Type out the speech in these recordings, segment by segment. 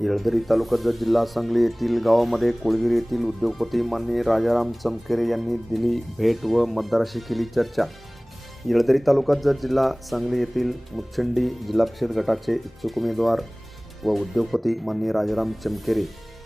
येळदरी तालुक्याचा जिल्हा सांगली येथील गावामध्ये कोळगिरी येथील उद्योगपती माननीय राजाराम चमकेरे यांनी दिली भेट व मतदाराशी केली चर्चा. येळदरी तालुक्याचा जिल्हा सांगली येथील मुच्छंडी जिल्हा परिषद गटाचे इच्छुक उमेदवार व उद्योगपती माननीय राजाराम चमकेरे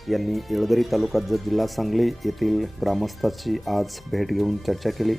यांनी येळदरी तालुक्याचा जिल्हा सांगली येथील ग्रामस्थाची आज भेट घेऊन चर्चा केली.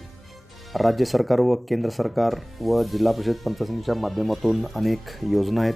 राज्य सरकार व केंद्र सरकार व जिल्हा परिषद पंचायतीच्या माध्यमातून अनेक योजना आहेत.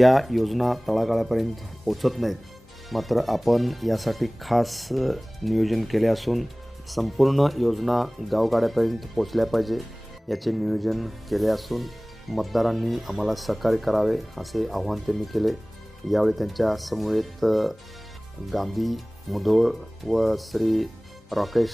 त्या योजना तळागाळापर्यंत पोचत नाहीत. मात्र आपण यासाठी खास नियोजन केले असून संपूर्ण योजना गावगाड्यापर्यंत पोचल्या पाहिजे याचे नियोजन केले असून मतदारांनी आम्हाला सहकार्य करावे असे आव्हान त्यांनी केले. यावेळी त्यांच्या समवेत गांधी मुधोळ व श्री राकेश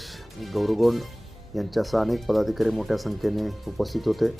गौरगोंड यांच्यासह अनेक पदाधिकारी मोठ्या संख्येने उपस्थित होते.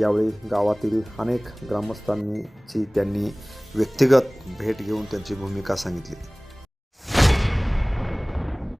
यावेळी गावातील अनेक ग्रामस्थांनीची त्यांनी व्यक्तिगत भेट घेऊन त्यांची भूमिका सांगितली.